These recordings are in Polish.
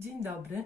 Dzień dobry.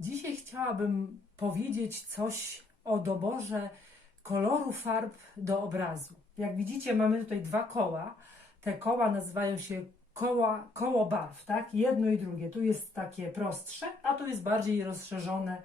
Dzisiaj chciałabym powiedzieć coś o doborze koloru farb do obrazu. Jak widzicie, mamy tutaj dwa koła. Te koła nazywają się koła, koło barw, tak? Jedno i drugie. Tu jest takie prostsze, a tu jest bardziej rozszerzone.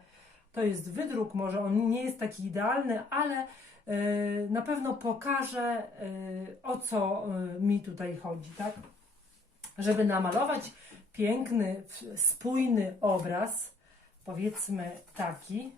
To jest wydruk, może on nie jest taki idealny, ale yy, na pewno pokaże, yy, o co yy, mi tutaj chodzi, tak? Żeby namalować piękny, spójny obraz, powiedzmy taki.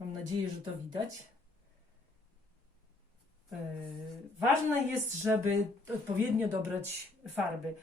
Mam nadzieję, że to widać. Yy, Ważne jest, żeby odpowiednio dobrać farby.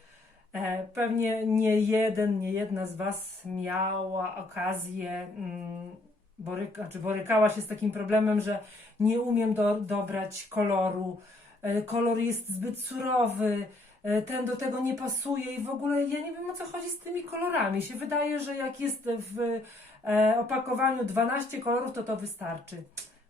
E, Pewnie nie jeden, nie jedna z Was miała okazję, mm, boryka, czy borykała się z takim problemem, że nie umiem do, dobrać koloru. E, Kolor jest zbyt surowy, e, ten do tego nie pasuje i w ogóle ja nie wiem o co chodzi z tymi kolorami. Się wydaje, że jak jest w e, opakowaniu 12 kolorów, to to wystarczy.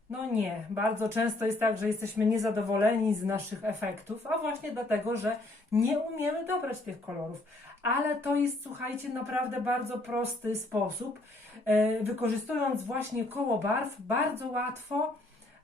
No nie, bardzo często jest tak, że jesteśmy niezadowoleni z naszych efektów, a właśnie dlatego, że nie umiemy dobrać tych kolorów. Ale to jest, słuchajcie, naprawdę bardzo prosty sposób. E, Wykorzystując właśnie koło barw, bardzo łatwo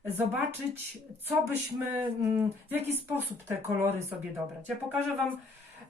zobaczyć, co byśmy, mm, w jaki sposób te kolory sobie dobrać. Ja pokażę Wam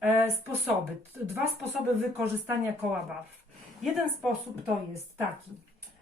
e, sposoby, dwa sposoby wykorzystania koła barw. Jeden sposób to jest taki,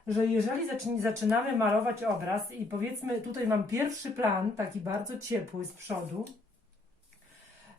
że jeżeli zaczyn- zaczynamy malować obraz i powiedzmy, tutaj mam pierwszy plan, taki bardzo ciepły z przodu,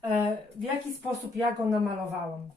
e, w jaki sposób ja go namalowałam.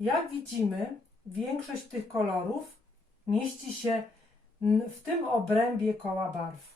Jak widzimy, większość tych kolorów mieści się w tym obrębie koła barw.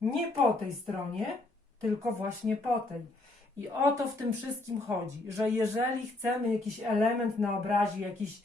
Nie po tej stronie, tylko właśnie po tej. I o to w tym wszystkim chodzi, że jeżeli chcemy jakiś element na obrazie, jakiś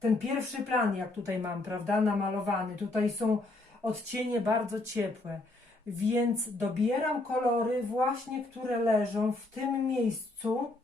ten pierwszy plan, jak tutaj mam, prawda, namalowany, tutaj są odcienie bardzo ciepłe, więc dobieram kolory właśnie, które leżą w tym miejscu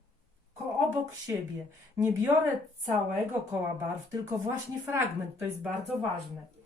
obok siebie. Nie biorę całego koła barw, tylko właśnie fragment, to jest bardzo ważne.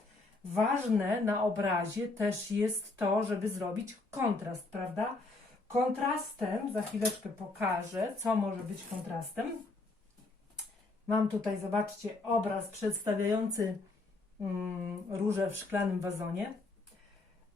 Ważne na obrazie też jest to, żeby zrobić kontrast, prawda? Kontrastem, za chwileczkę pokażę, co może być kontrastem. Mam tutaj, zobaczcie, obraz przedstawiający mm, róże w szklanym wazonie.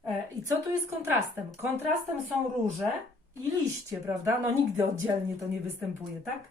E, I co tu jest kontrastem? Kontrastem są róże i liście, prawda? No nigdy oddzielnie to nie występuje, tak?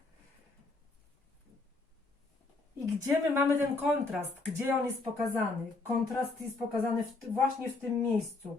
I gdzie my mamy ten kontrast? Gdzie on jest pokazany? Kontrast jest pokazany w, właśnie w tym miejscu.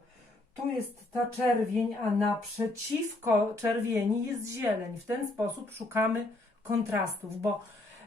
Tu jest ta czerwień, a naprzeciwko czerwieni jest zieleń. W ten sposób szukamy kontrastów, bo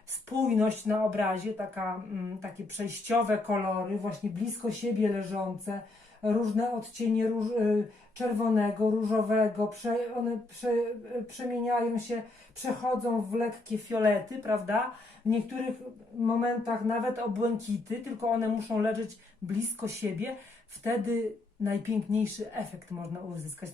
spójność na obrazie, taka, mm, takie przejściowe kolory, właśnie blisko siebie leżące, różne odcienie róż, y, czerwonego, różowego, prze, one prze, y, przemieniają się, przechodzą w lekkie fiolety, prawda? W niektórych momentach nawet o błękity, tylko one muszą leżeć blisko siebie. Wtedy najpiękniejszy efekt można uzyskać,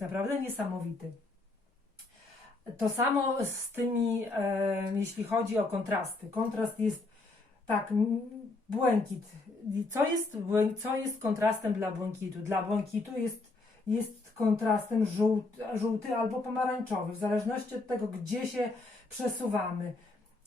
naprawdę niesamowity. To samo z tymi, e, jeśli chodzi o kontrasty. Kontrast jest tak, błękit. Co jest, co jest kontrastem dla błękitu? Dla błękitu jest, jest kontrastem żółty, żółty albo pomarańczowy, w zależności od tego, gdzie się przesuwamy.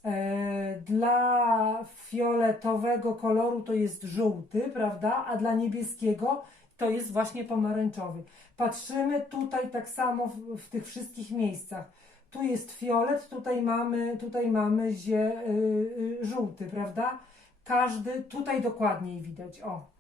E, Dla fioletowego koloru to jest żółty, prawda? A dla niebieskiego to jest właśnie pomarańczowy. Patrzymy tutaj tak samo w, w tych wszystkich miejscach. Tu jest fiolet, tutaj mamy, tutaj mamy zie, y, y, żółty, prawda? Każdy, tutaj dokładniej widać, o.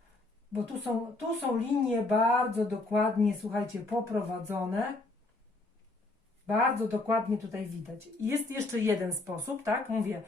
Bo tu są, tu są linie bardzo dokładnie, słuchajcie, poprowadzone. Bardzo dokładnie tutaj widać. Jest jeszcze jeden sposób, tak? Mówię,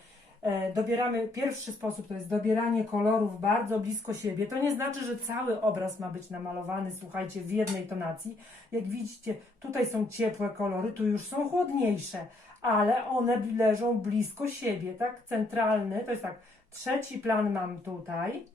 dobieramy, pierwszy sposób to jest dobieranie kolorów bardzo blisko siebie. To nie znaczy, że cały obraz ma być namalowany, słuchajcie, w jednej tonacji. Jak widzicie, tutaj są ciepłe kolory, tu już są chłodniejsze, ale one leżą blisko siebie, tak? Centralny, to jest tak, trzeci plan mam tutaj,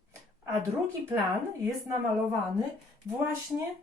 a drugi plan jest namalowany właśnie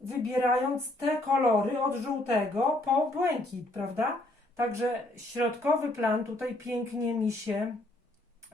wybierając te kolory od żółtego po błękit, prawda? Także środkowy plan tutaj pięknie mi się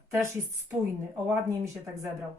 też jest spójny, o ładnie mi się tak zebrał.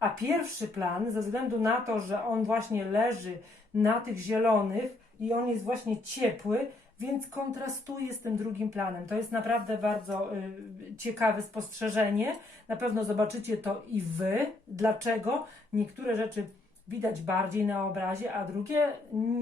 A pierwszy plan, ze względu na to, że on właśnie leży na tych zielonych i on jest właśnie ciepły, więc kontrastuje z tym drugim planem. To jest naprawdę bardzo y, ciekawe spostrzeżenie. Na pewno zobaczycie to i wy. Dlaczego niektóre rzeczy widać bardziej na obrazie, a drugie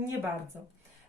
nie bardzo.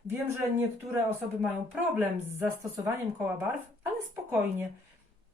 Wiem, że niektóre osoby mają problem z zastosowaniem koła barw, ale spokojnie.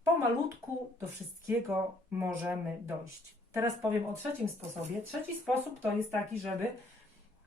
Pomalutku do wszystkiego możemy dojść. Teraz powiem o trzecim sposobie. Trzeci sposób to jest taki, żeby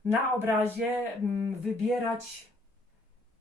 na obrazie mm, wybierać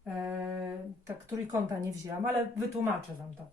e, tak trójkąta nie wzięłam, ale wytłumaczę Wam to.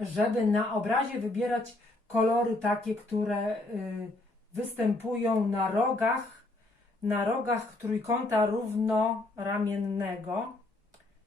Żeby na obrazie wybierać kolory takie, które y, występują na rogach, na rogach trójkąta równoramiennego.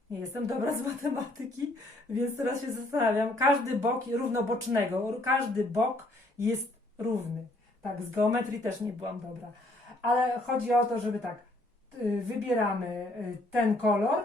Nie jestem dobra z matematyki, więc teraz się zastanawiam. Każdy bok równobocznego, każdy bok jest równy. Tak, z geometrii też nie byłam dobra. Ale chodzi o to, żeby tak, y, wybieramy y, ten kolor,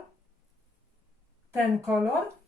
ten kolor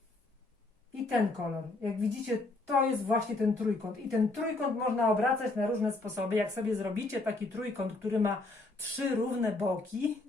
i ten kolor. Jak widzicie, to jest właśnie ten trójkąt. I ten trójkąt można obracać na różne sposoby. Jak sobie zrobicie taki trójkąt, który ma trzy równe boki,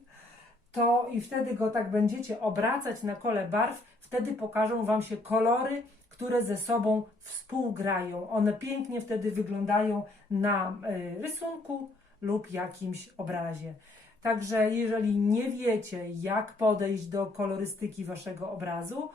to i wtedy go tak będziecie obracać na kole barw, wtedy pokażą Wam się kolory, które ze sobą współgrają. One pięknie wtedy wyglądają na y, rysunku lub jakimś obrazie. Także jeżeli nie wiecie, jak podejść do kolorystyki Waszego obrazu,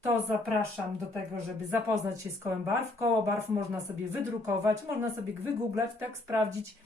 to zapraszam do tego, żeby zapoznać się z kołem barw. Koło barw można sobie wydrukować, można sobie wygooglać, tak sprawdzić,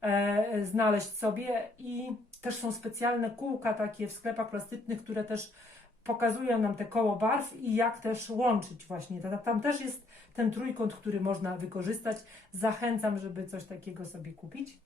e, znaleźć sobie i też są specjalne kółka takie w sklepach plastycznych, które też pokazują nam te koło barw i jak też łączyć właśnie. Tam, też jest ten trójkąt, który można wykorzystać. Zachęcam, żeby coś takiego sobie kupić.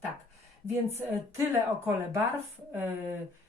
Tak, więc e, tyle o kole barw. E,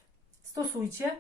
Stosujcie,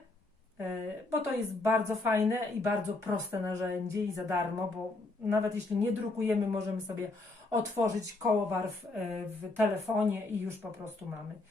bo to jest bardzo fajne i bardzo proste narzędzie i za darmo, bo nawet jeśli nie drukujemy, możemy sobie otworzyć koło barw e, w telefonie i już po prostu mamy.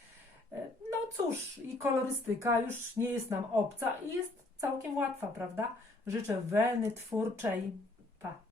E, No cóż, i kolorystyka już nie jest nam obca i jest całkiem łatwa, prawda? Życzę wełny twórczej. Pa!